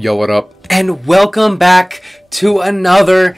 Yo, what up? And welcome back to another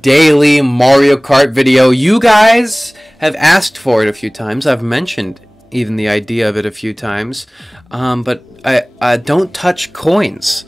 daily Mario Kart video. You guys have asked for it a few times. I've mentioned even the idea of it a few times. Um, but I, I don't touch coins.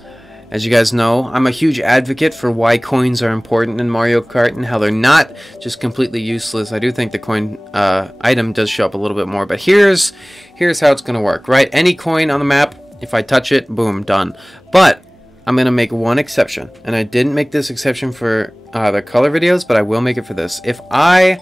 As you guys know, I'm a huge advocate for why coins are important in Mario Kart and how they're not just completely useless. I do think the coin uh, item does show up a little bit more, but here's here's how it's going to work, right? Any coin on the map, if I touch it, boom, done. But I'm going to make one exception, and I didn't make this exception for uh, the color videos, but I will make it for this. If I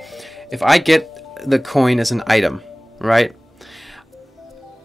if I get the coin as an item, right,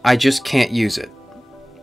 I just can't use it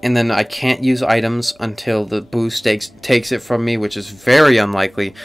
and then I can't use items until the boost takes takes it from me, which is very unlikely,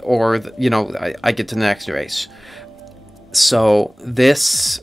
or you know I, I get to the next race. So this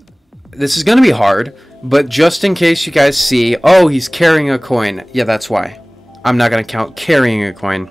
this is gonna be hard, but just in case you guys see, oh he's carrying a coin, yeah that's why. I'm not gonna count carrying a coin.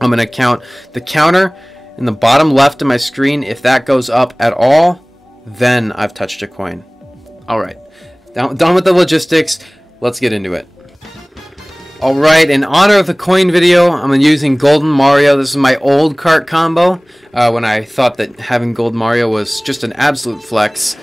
I'm gonna count the counter in the bottom left of my screen. If that goes up at all, then I've touched a coin. All right, done, with the logistics. Let's get into it. Alright, in honor of the coin video, I'm using Golden Mario. This is my old cart combo, uh, when I thought that having Gold Mario was just an absolute flex.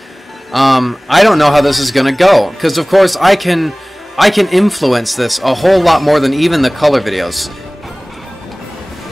Um, I don't know how this is gonna go, because of course I can, I can influence this a whole lot more than even the color videos.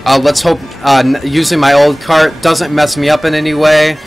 Uh, let's hope uh, using my old cart doesn't mess me up in any way.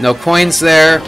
No coins there.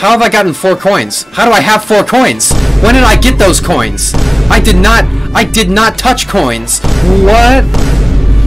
How have I gotten four coins? How do I have four coins? When did I get those coins? I did not, I did not touch coins. What?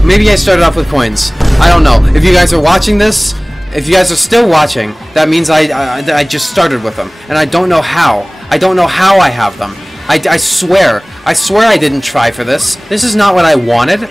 Maybe I started off with coins. I don't know. If you guys are watching this, if you guys are still watching, that means I, I, I just started with them. And I don't know how. I don't know how I have them. I, I swear. I swear I didn't try for this. This is not what I wanted,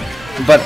but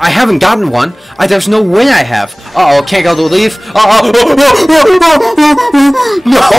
I haven't gotten one. I, there's no way I have. Uh oh, can't go to leave. Uh oh. No.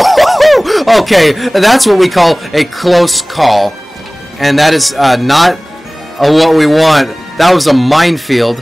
Okay, that's what we call a close call, and that is uh, not uh, what we want. That was a minefield.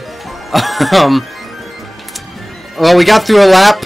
um. Well, we got through a lap.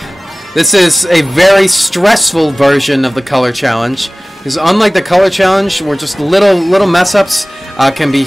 This is a very stressful version of the color challenge. Because unlike the color challenge, where just little little mess ups uh, can be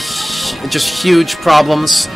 just huge problems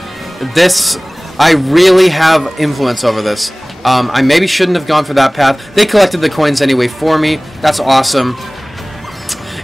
this, I really have influence over this. Um, I maybe shouldn't have gone for that path. They collected the coins anyway for me. That's awesome.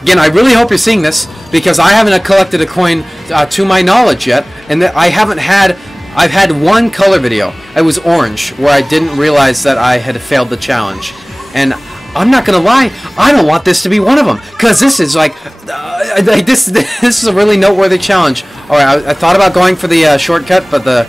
Again, I really hope you're seeing this because I haven't collected a coin uh, to my knowledge yet, and I haven't had. I've had one color video. It was orange, where I didn't realize that I had failed the challenge, and I'm not gonna lie, I don't want this to be one of them, cause this is like, uh, this this is a really noteworthy challenge. All right, I, I thought about going for the uh, shortcut, but the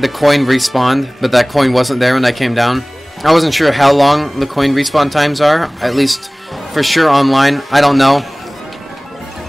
the coin respawned, but that coin wasn't there when I came down. I wasn't sure how long the coin respawn times are, at least for sure online. I don't know.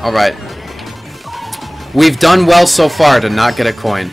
All right, we've done well so far to not get a coin,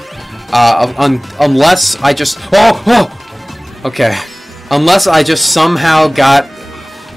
uh, un unless I just oh oh okay. Unless I just somehow got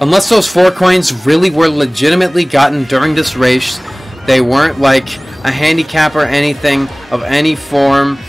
Unless those four coins really were legitimately gotten during this race, they weren't like a handicap or anything of any form.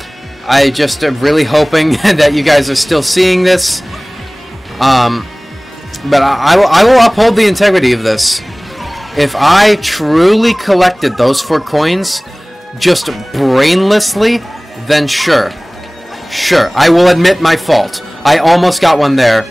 I just am really hoping that you guys are still seeing this. Um, but I, I, will, I will uphold the integrity of this. If I truly collected those four coins, just brainlessly, then sure. Sure, I will admit my fault. I almost got one there.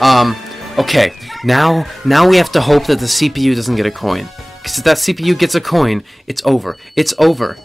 Um, okay, now, now we have to hope that the CPU doesn't get a coin. Because if that CPU gets a coin, it's over. It's over.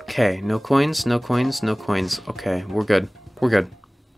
Okay, no coins, no coins, no coins. Okay, we're good. We're good.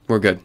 We're good.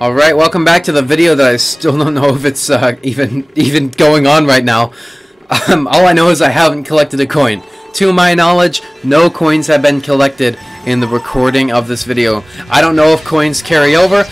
Alright, welcome back to the video that I still don't know if it's uh, even even going on right now. Um, all I know is I haven't collected a coin. To my knowledge, no coins have been collected in the recording of this video. I don't know if coins carry over.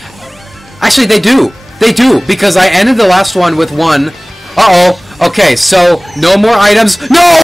Actually, they do! They do, because I ended the last one with one. Uh-oh. Okay, so no more items. No!